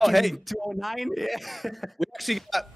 Oh, hey. 209. Yeah. We actually got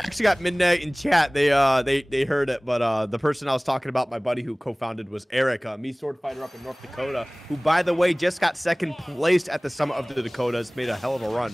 actually got midnight in chat. They uh they they heard it, but uh the person I was talking about, my buddy who co-founded was Eric, uh, me sword fighter up in North Dakota, who by the way just got second placed at the Summit of the Dakotas, made a hell of a run.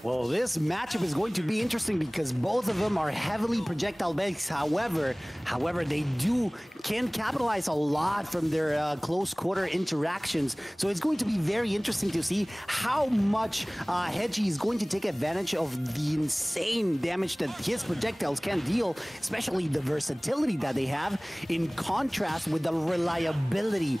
Well, this matchup is going to be interesting because both of them are heavily projectile based. However, however, they do can capitalize a lot from their uh, close quarter interactions. So it's going to be very interesting to see how much uh, Hedgy is going to take advantage of the insane damage that his projectiles can deal, especially the versatility that they have, in contrast with the reliability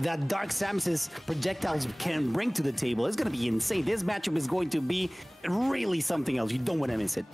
that Dark Samus's projectiles can bring to the table. It's going to be insane. This matchup is going to be really something else. You don't want to miss it.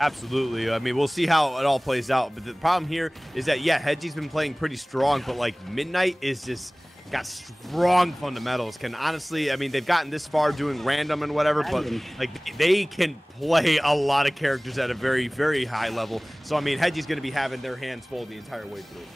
Absolutely. I mean, we'll see how it all plays out. But the problem here is that, yeah, Hedgy's been playing pretty strong, but like Midnight is just got strong fundamentals. Can honestly, I mean, they've gotten this far doing random and whatever, but like they can play a lot of characters at a very, very high level. So, I mean, Hedgy's going to be having their hands full the entire way through.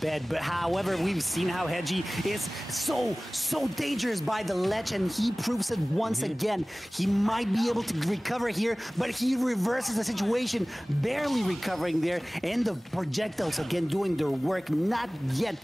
Bed. But however, we've seen how Hedgy is so, so dangerous by the ledge, and he proves it once mm-hmm. again. He might be able to recover here, but he reverses the situation, barely recovering there, and the projectiles again doing their work. Not yet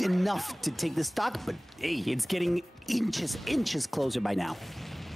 enough to take the stock, but hey, it's getting inches, inches closer by now.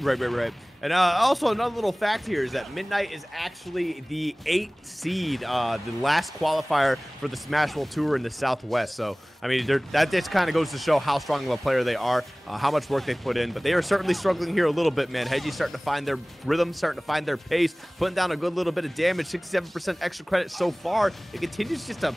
Right, right, right. And uh, also another little fact here is that Midnight is actually the eighth seed, uh, the last qualifier for the Smash World Tour in the Southwest. So I mean, that just kind of goes to show how strong of a player they are, uh, how much work they put in. But they are certainly struggling here a little bit, man. Hedgy's starting to find their rhythm, starting to find their pace, putting down a good little bit of damage. 67% extra credit so far. It continues just to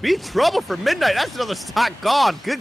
be trouble for Midnight. That's another stock gone. Good.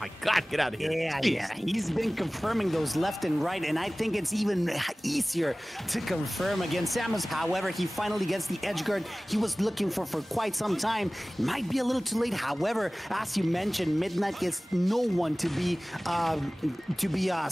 My God, get out of here. Yeah, Jeez. yeah. He's been confirming those left and right, and I think it's even easier to confirm against Samus. However, he finally gets the edge guard he was looking for for quite some time. Might be a little too late. However, as you mentioned, Midnight gets no one to be um, to be uh,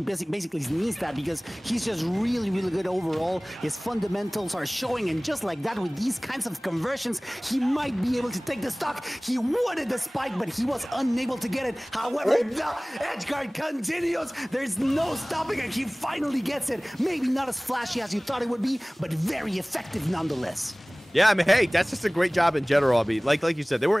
basically sneezed at because he's just really, really good overall. His fundamentals are showing, and just like that, with these kinds of conversions, he might be able to take the stock. He wanted the spike, but he was unable to get it. However, the edge guard continues. There's no stopping it. He finally gets it. Maybe not as flashy as you thought it would be, but very effective nonetheless. Yeah, I mean, hey, that's just a great job in general. I mean, like like you said, they were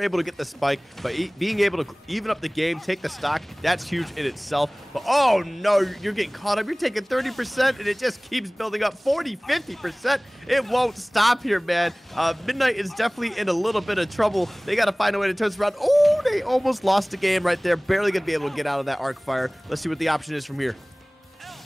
able to get the spike, but e- being able to even up the game, take the stock, that's huge in itself. But oh no, you're getting caught up. You're taking 30%, and it just keeps building up 40, 50%. It won't stop here, man. Uh, Midnight is definitely in a little bit of trouble. They got to find a way to turn this around. Oh, they almost lost the game right there. Barely going to be able to get out of that arc fire. Let's see what the option is from here.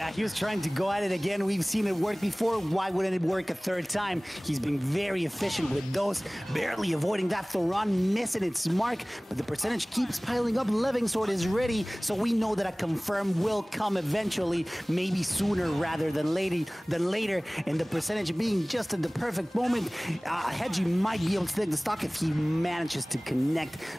Uh, he was trying to go at it again. We've seen it work before. Why wouldn't it work a third time? He's been very efficient with those, barely avoiding that Thoron, missing its mark. But the percentage keeps piling up. Levin Sword is ready, so we know that a confirm will come eventually, maybe sooner rather than later. Than later, and the percentage being just at the perfect moment, uh, Hedgy might be able to take the stock if he manages to connect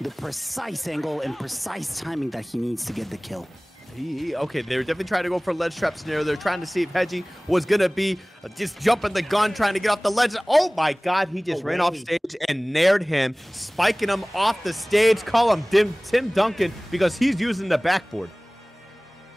the precise angle and precise timing that he needs to get the kill. He, okay, they were definitely trying to go for a ledge trap scenario. They're trying to see if Hedgy was gonna be uh, just jumping the gun, trying to get off the ledge. Oh my God, he just No ran off stage and nared him, spiking him off the stage. Call him Tim, Tim Duncan because he's using the backboard.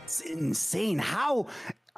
It's insane how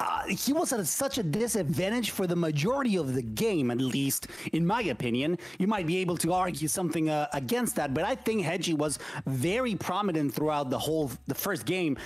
uh, he was at such a disadvantage for the majority of the game, at least in my opinion. You might be able to argue something uh, against that, but I think Hedgy was very prominent throughout the whole the first game.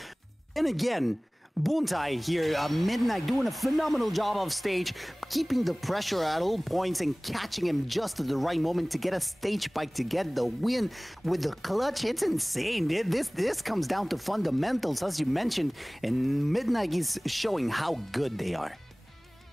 And again. Buntai here, uh, Midnight doing a phenomenal job off stage, keeping the pressure at all points and catching him just at the right moment to get a stage spike to get the win with the clutch. It's insane. Th- This this comes down to fundamentals, as you mentioned, and Midnight is showing how good they are.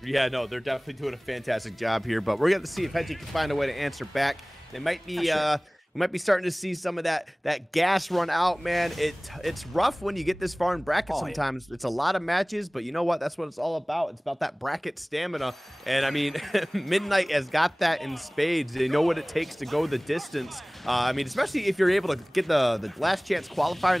Yeah, no, they're definitely doing a fantastic job here, but we're going to see if Hedgy can find a way to answer back. They might be uh we might be starting to see some of that that gas run out, man. It it's rough when you get this far in bracket. Oh, yeah. sometimes. It's a lot of matches, but you know what? That's what it's all about. It's about that bracket stamina. And I mean, Midnight has got that in spades. They know what it takes to go the distance. Uh, I mean, especially if you're able to get the the last chance qualifier in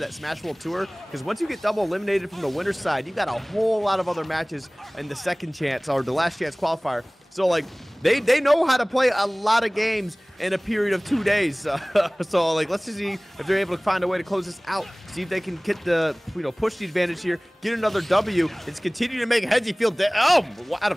that Smash World Tour, because once you get double eliminated from the winner's side, you got a whole lot of other matches in the second chance or the last chance qualifier. So like they they know how to play a lot of games in a period of two days. Uh, so like, let's see if they're able to find a way to close this out. See if they can get the you know push the advantage here, get another W. It's continue to make Hedgy feel. oh,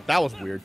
that was weird.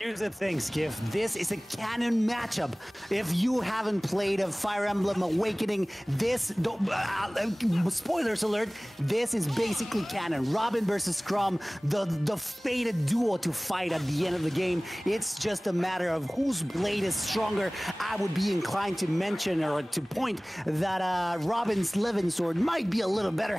Here's the thing, Skiff. This is a canon matchup. If you haven't played a Fire Emblem Awakening, this, uh, uh, spoilers alert, this is basically canon. Robin versus Chrom, the, the fated duo to fight at the end of the game. It's just a matter of whose blade is stronger. I would be inclined to mention or to point that uh, Robin's Levin Sword might be a little better.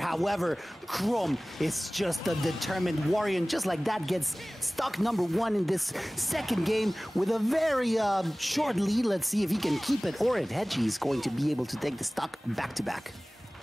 However, Chrom is just a determined warrior, and just like that gets stuck number one in this second game with a very uh, short lead. Let's see if he can keep it or if Hedgy is going to be able to take the stock back to back.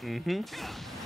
Mm-hmm.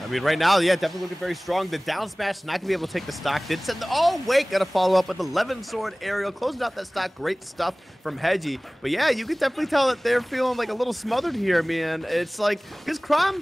I mean, right now, yeah, definitely looking very strong. The down smash not gonna be able to take the stock. Did send the oh wait, gotta follow up with the Levin sword aerial, closing out that stock. Great stuff from Hedgy. But yeah, you can definitely tell that they're feeling like a little smothered here, man. It's like because Chrom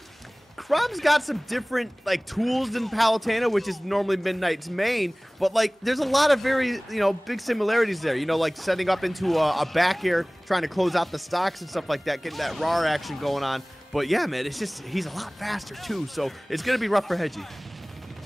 Chrom's got some different like tools than Palutena, which is normally Midnight's main, but like there's a lot of very you know big similarities there. You know, like setting up into a, a back air, trying to close out the stocks and stuff like that, getting that raw action going on. But yeah, man, it's just he's a lot faster too, so it's gonna be rough for Hedgy.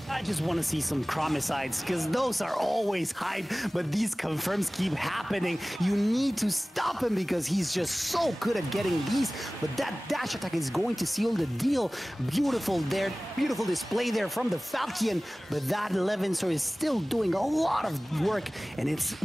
I just want to see some chromicides because those are always hype, but these confirms keep happening. You need to stop him because he's just so good at getting these, but that dash attack is going to seal the deal. Beautiful there, beautiful display there from the Falchion, but that Levin sword is still doing a lot of work and it's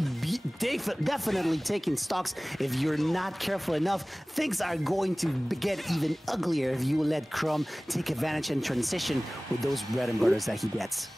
def definitely taking stocks. If you're not careful enough, things are going to get even uglier if you let Chrom take advantage and transition with those bread and butters that he gets.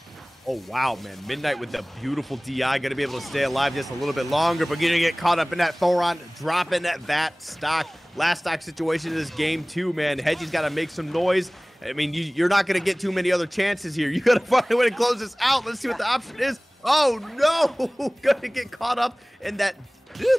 Oh, wow, man. Midnight with the beautiful DI. Going to be able to stay alive just a little bit longer, but going to get caught up in that Thoron, dropping that stock. Last stock situation in this game, too, man. Hedgy's got to make some noise. I mean, you, are not going to get too many other chances here. You got to find a way to close this out. Let's see what the option is. Oh, no. going to get caught up in that,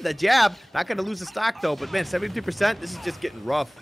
the jab. Not going to lose the stock, though. But, man, 73%, this is just getting rough.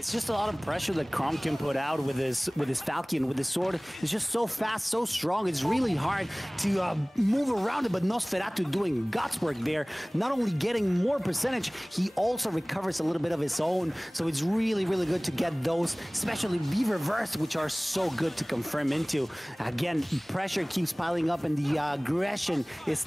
It's just a lot of pressure that Chrom can put out with his with his Falchion, with his sword. It's just so fast, so strong. It's really hard to uh, move around it, but Nosferatu doing God's work there. Not only getting more percentage, he also recovers a little bit of his own. So it's really, really good to get those, especially B reverse, which are so good to confirm into. Again, pressure keeps piling up and the uh, aggression is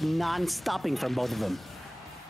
non-stopping from both of them.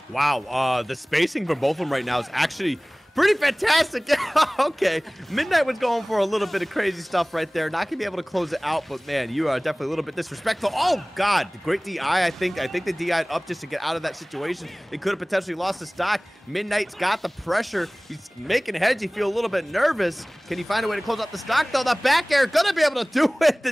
Wow, uh, the spacing for both of them right now is actually Pretty fantastic. okay. Midnight was going for a little bit of crazy stuff right there. Not going to be able to close it out, but man, you are definitely a little bit disrespectful. Oh, God. Great DI, I think. I think the DI up just to get out of that situation. They could have potentially lost the stock. Midnight's got the pressure. He's making Hedgy feel a little bit nervous. Can he find a way to close out the stock, though? The back air going to be able to do it. The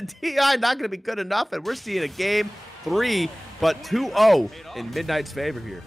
DI not going to be good enough, and we're seeing a game three, but 2-0 in Midnight's favor here.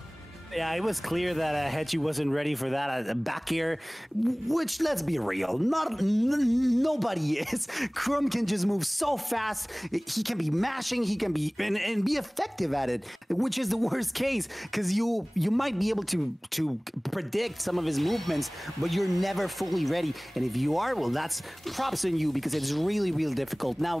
Yeah, it was clear that uh, Hedgy wasn't ready for that uh, back air, which let's be real, not nobody is. Chrom can just move so fast. He can be mashing, he can be and, and be effective at it, which is the worst case because you you might be able to to predict some of his movements, but you're never fully ready. And if you are, well, that's props on you because it's really really difficult. Now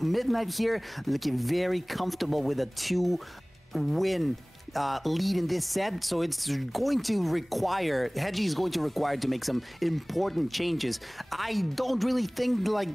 Midnight here looking very comfortable with a two win uh, lead in this set, so it's going to require Hedgy is going to require to make some important changes. I don't really think like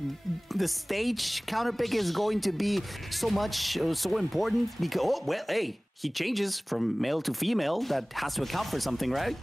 the stage counter pick is going to be so much uh, so important because oh well, hey, he changes from male to female. That has to account for something, right?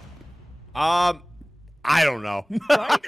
Um. I don't know. I,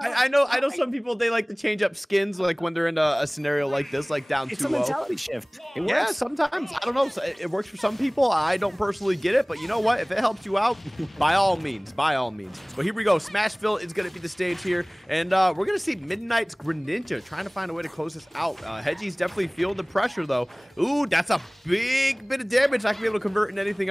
I, know. I know some people they like to change up skins like when they're in a, a scenario like this, like down it's a mentality shift. yeah, sometimes I don't know. It, works for some people. I don't personally get it, but you know what? If it helps you out, by all means, by all means. But here we go. Smashville is going to be the stage here, and uh, we're going to see Midnight's Greninja trying to find a way to close this out. Uh, Hedgy's definitely feeling the pressure though. Ooh, that's a big bit of damage. I can be able to convert into anything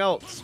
else.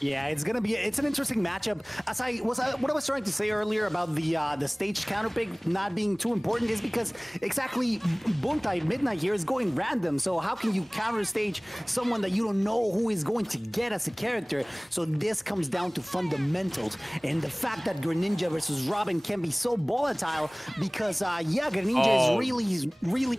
Yeah, it's gonna be it's an interesting matchup. As I was uh, what I was trying to say earlier about the uh, the stage counter pick not being too important is because exactly Buntai Midnight here is going random. So how can you counter stage someone that you don't know who is going to get as a character? So this comes down to fundamentals and the fact that Greninja versus Robin can be so volatile because uh, yeah, Greninja oh. is really really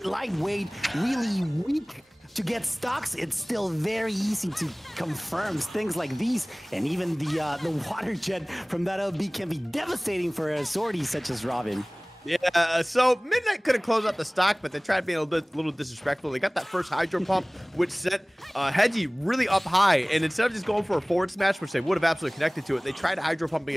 lightweight, really weak to get stocks, it's still very easy to confirm things like these. And even the uh, the water jet from that LB can be devastating for a sortie such as Robin. Yeah, so Midnight could have closed out the stock, but they tried being a little, little disrespectful. They got that first Hydro Pump, which sent uh, Hedgy really up high, and instead of just going for a forward smash, which they would have absolutely connected to it, they tried Hydro Pumping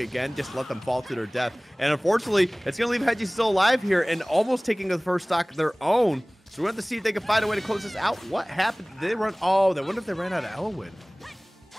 again, just let them fall to their death. And unfortunately, it's going to leave Hedgy still alive here and almost taking the first stock of their own. So we're going to see if they can find a way to close this out. What happened? Did they run? Oh, they wonder if they ran out of Elwind.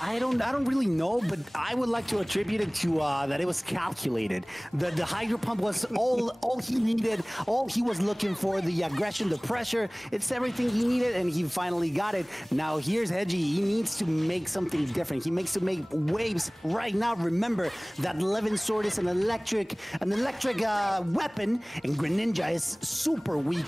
I don't I don't really know, but I would like to attribute it to uh, that it was calculated. The the hydro pump was all all he needed, all he was looking for, the aggression, the pressure. It's everything he needed, and he finally got it. Now here's Hedgy. He needs to make something different. He makes to make waves right now. Remember that Levin sword is an electric an electric uh, weapon, and Greninja is super weak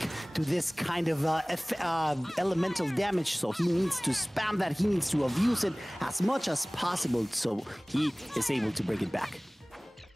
to this kind of uh, uh, elemental damage. So he needs to spam that. He needs to abuse it as much as possible so he is able to bring it back.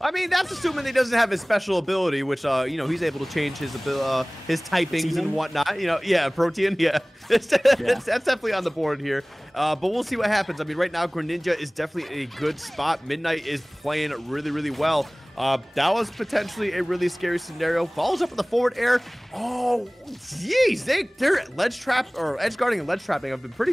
I mean, that's assuming he doesn't have his special ability, which, uh, you know, he's able to change his uh, his typings Protean? and whatnot. You know, yeah, Protean, yeah. It's, yeah. That's definitely on the board here. Uh, but we'll see what happens. I mean, right now, Greninja is definitely a good spot. Midnight is playing really, really well. Uh, that was potentially a really scary scenario. Follows up with the forward air. Oh, jeez. They, their ledge trap or edge guarding and ledge trapping have been pretty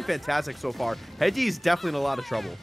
fantastic so far. Hedgy's definitely in a lot of trouble.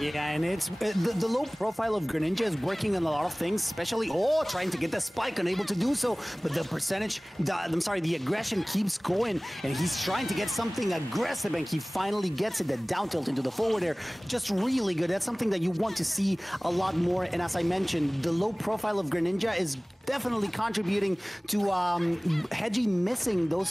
Yeah, and it's uh, the, the, low profile of Greninja is working on a lot of things, especially oh, trying to get the spike, unable to do so. But the percentage, the, I'm sorry, the aggression keeps going, and he's trying to get something aggressive, and he finally gets it. The down tilt into the forward air, just really good. That's something that you want to see a lot more. And as I mentioned, the low profile of Greninja is definitely contributing to um, Hedgy missing those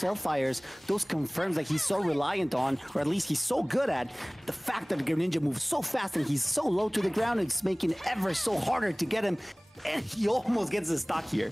Hellfires, those confirms that he's so reliant on, or at least he's so good at. The fact that Greninja moves so fast and he's so low to the ground, it's making it ever so harder to get him, and he almost gets the stock here.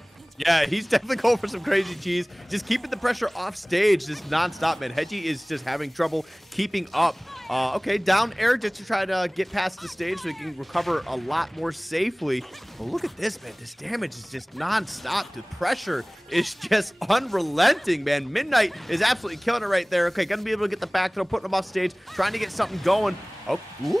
Yeah, he's definitely going for some crazy cheese. Just keeping the pressure off stage just nonstop, man. Hedgy is just having trouble keeping up. Uh, okay, down air just to try to get past the stage so he can recover a lot more safely. But look at this, man. This damage is just nonstop. The pressure is just unrelenting, man. Midnight is absolutely killing it right there. Okay, gonna be able to get the back throw, putting him off stage, trying to get something going. Oh, ooh,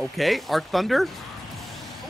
okay. Arc Thunder.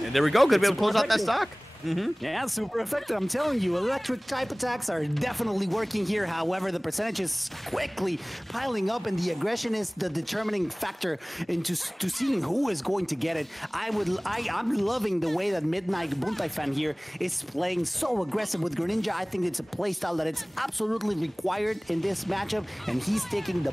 And there we go. Gonna be able to close out that stock. Mm -hmm. Yeah, super effective. I'm telling you, electric type attacks are definitely working here. However, the percentage is quickly piling up, and the aggression is the determining factor into to seeing who is going to get it. I would, I, I'm loving the way that Midnight Buntai fan here is playing so aggressive with Greninja. I think it's a playstyle that it's absolutely required in this matchup, and he's taking the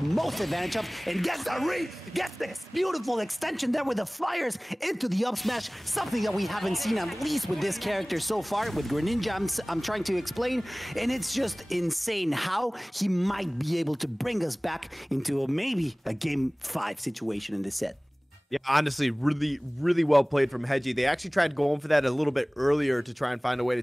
most advantage of. And gets the re, gets this beautiful extension there with the flyers into the up smash, something that we haven't seen at least with this character character so far with Greninja, I'm, I'm trying to explain, and it's just insane how he might be able to bring us back into a, maybe a game five situation in this set. Yeah, honestly, really, really well played from Hedgy. They actually tried going for that a little bit earlier to try and find a way to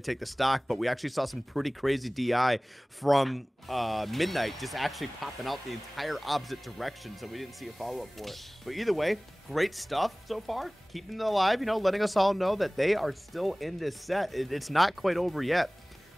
take the stock, but we actually saw some pretty crazy DI from uh, Midnight just actually popping out the entire opposite direction, so we didn't see a follow-up for it. But either way, great stuff so far. Keeping them alive, you know, letting us all know that they are still in this set. It, it's not quite over yet.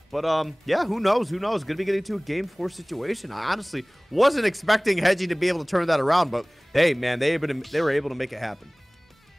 But um, yeah, who knows? Who knows? Going to be getting to a game four situation. I honestly wasn't expecting Hedgy to be able to turn that around, but hey, man, they able to, they were able to make it happen.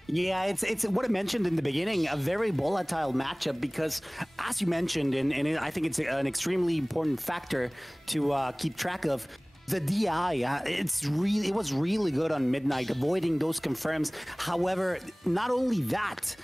Yeah, it's it's what I mentioned in the beginning, a very volatile matchup because, as you mentioned, and, and I think it's an extremely important factor to uh, keep track of. The DI, uh, it's really, it was really good on Midnight, avoiding those confirms. However, not only that,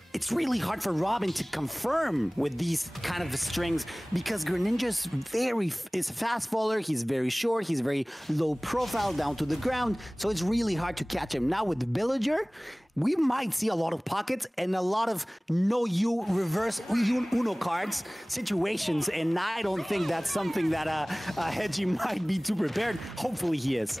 it's really hard for Robin to confirm with these kind of strings because Greninja's very is fast faller. He's very short. He's very low profile down to the ground. So it's really hard to catch him. Now with Villager, we might see a lot of pockets and a lot of no you reverse uno cards situations and i don't think that's something that uh, uh hedgy might be too prepared hopefully he is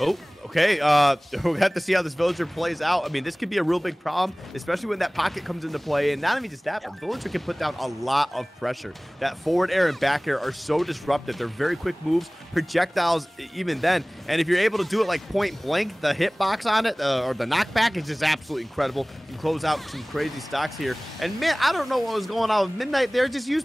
Oh, okay. Uh, we have to see how this villager plays out. I mean, this could be a real big problem, especially when that pocket comes into play. And not even just that, but villager can put down a lot of pressure. That forward air and back air are so disruptive. They're very quick moves, projectiles even then. And if you're able to do it like point blank, the hitbox on it uh, or the knockback is just absolutely incredible. You can close out some crazy stocks here. And man, I don't know what was going on with Midnight there. Just use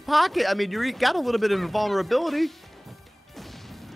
pocket. I mean, you got a little bit of invulnerability.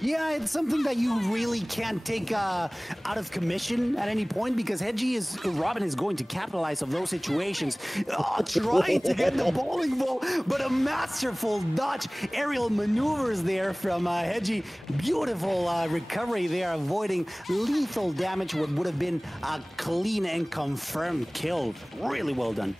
Yeah, it's something that you really can't take uh, out of commission at any point because Hedgy is Robin is going to capitalize on those situations. Oh, trying to get the bowling ball, but a masterful dodge, aerial maneuvers there from uh, Hedgy. Beautiful uh, recovery there, avoiding lethal damage. What would have been a clean and confirmed kill. Really well done.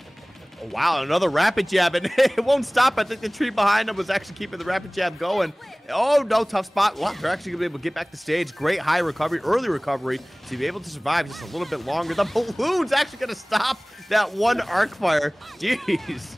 Wow, another rapid jab, and it won't stop. I think the tree behind him was actually keeping the rapid jab going. Oh, no, tough spot. Wow, they're actually going to be able to get back to stage. Great high recovery, early recovery to be able to survive just a little bit longer. The balloon's actually going to stop that one arc fire. Jeez.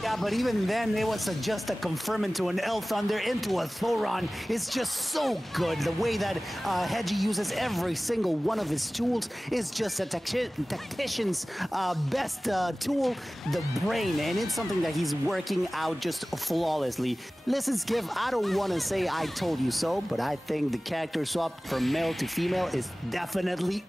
Yeah, but even then, it was a, just a confirm into an El Thunder, into a Thoron. It's just so good. The way that uh, Hedgy uses every single one of his tools is just a tactician's uh, best uh, tool, the brain. And it's something that he's working out just flawlessly. Listen, Skiff, I don't want to say I told you so, but I think the character swap from male to female is definitely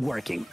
working.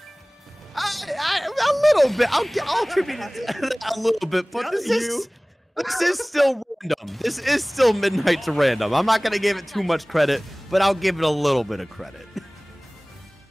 I, I, a little bit. I'll, I'll attribute it a little bit, but this is, this is still random. This is still Midnight to random. I'm not gonna give it too much credit, but I'll give it a little bit of credit.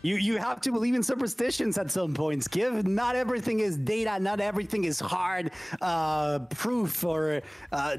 You you have to believe in superstitions at some points. Give not everything is data, not everything is hard uh, proof or. Uh,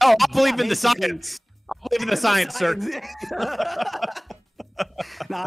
oh, I believe in the science. I believe in the science, sir.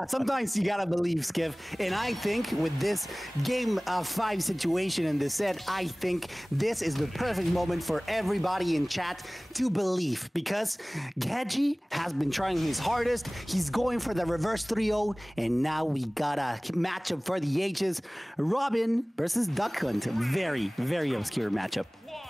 sometimes you gotta believe, Skiff. And I think with this game uh, five situation in the set, I think this is the perfect moment for everybody in chat to believe because Hedgy has been trying his hardest. He's going for the reverse 3-0, and now we got a matchup for the ages. Robin versus Duck Hunt. Very, very obscure matchup.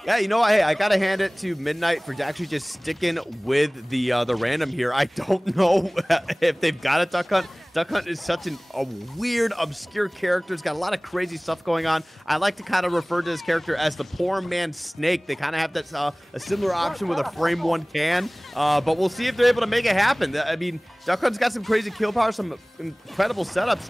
Yeah, you know, hey, I gotta hand it to Midnight for actually just sticking with the uh, the random here. I don't know if they've got a Duck Hunt. Duck Hunt is such an, a weird, obscure character. He's got a lot of crazy stuff going on. I like to kind of refer to this character as the poor man snake. They kind of have that uh, a similar option with a frame one can, uh, but we'll see if they're able to make it happen. I mean, Duck Hunt's got some crazy kill power, some incredible setups.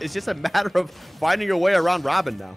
It's just a matter of finding your way around Robin now.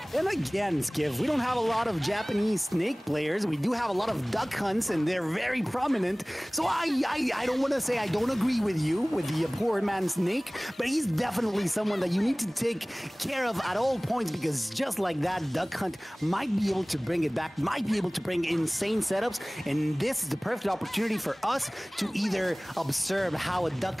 And again, Skiff, we don't have a lot of Japanese snake players. We do have a lot of duck hunts, and they're very prominent. So I, I, I don't want to say I don't agree with you with the poor man snake, but he's definitely someone that you need to take care of at all points because just like that, duck hunt might be able to bring it back, might be able to bring insane setups, and this is the perfect opportunity for us to either observe how a duck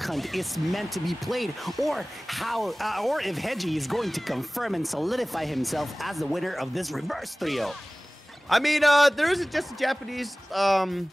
hunt is meant to be played, or how, uh, or if Hedgy is going to confirm and solidify himself as the winner of this reverse trio. I mean, uh, there isn't just the Japanese um,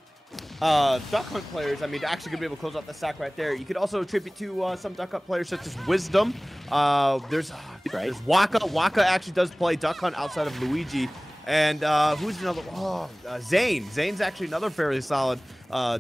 uh, Duck Hunt players. I mean, actually gonna be able to close out the stack right there. You could also attribute to uh, some Duck Hunt players such as Wisdom. Uh, there's, right. there's Waka. Waka actually does play Duck Hunt outside of Luigi. And uh, who's another? Oh, uh, Zane. Zane's actually another fairly solid uh,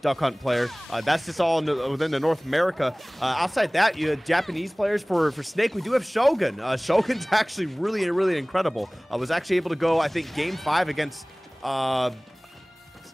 duck hunt player. Uh, that's just all the, within the North America. Uh, outside that, you have Japanese players for for Snake. We do have Shogun. Uh, Shogun's actually really, really incredible. I was actually able to go, I think, game five against. Uh,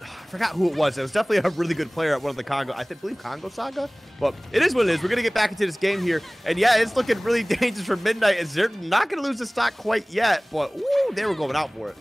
I forgot who it was. It was definitely a really good player at one of the Kongo. I think, believe Kongo Saga. But it is what it is. We're gonna get back into this game here, and yeah, it's looking really dangerous for Midnight. As they're not gonna lose the stock quite yet, but woo, they were going out for it.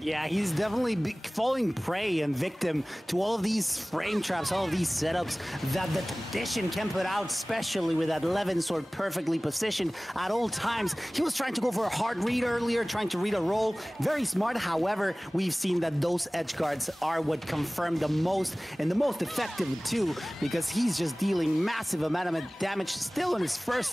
Yeah, he's definitely falling prey and victim to all of these frame traps, all of these setups that the Tradition can put out, especially with that Levin sword perfectly positioned at all times. He was trying to go for a hard read earlier, trying to read a roll. Very smart. However, we've seen that those edge guards are what confirm the most and the most effective too, because he's just dealing massive amount of damage still on his first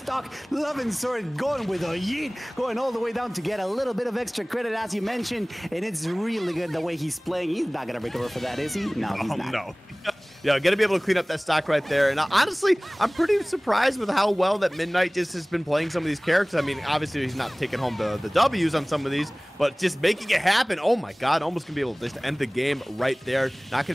stock. Levin sword going with a yeet, going all the way down to get a little bit of extra credit as you mentioned, and it's it's really good the way he's playing. He's not going to recover for that, is he? No, he's oh, not. No. yeah, to be able to clean up that stock right there. And uh, honestly, I'm pretty surprised with how well that Midnight just has been playing some of these characters. I mean, obviously, he's not taking home the, the W's on some of these, but just making it happen. Oh, my God. Almost to be able to just end the game right there. Not going to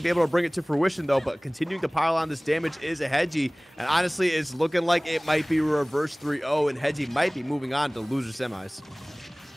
be able to bring it to fruition, though, but continuing to pile on this damage is a Hedgy. And honestly, it's looking like it might be reverse 3-0, and Hedgy might be moving on to loser semis.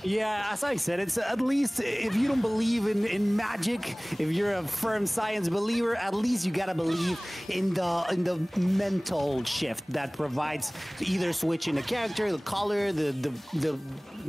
Yeah, as I said, it's at least if you don't believe in, in magic, if you're a firm science believer, at least you gotta believe in the in the mental shift that provides either switching the character, the color, the the, the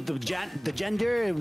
the gen- the gender,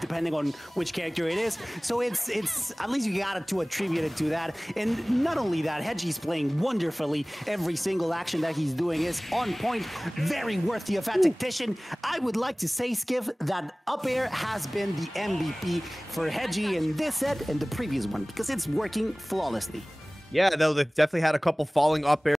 depending on which character it is. So it's it's at least you got to attribute it to that. And not only that, Hedgy's playing wonderfully. Every single action that he's doing is on point, very worthy of a tactician. I would like to say, Skiff, that up air has been the MVP for Hedgy in this set and the previous one because it's working flawlessly. Yeah, though they've definitely had a couple falling up air